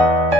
you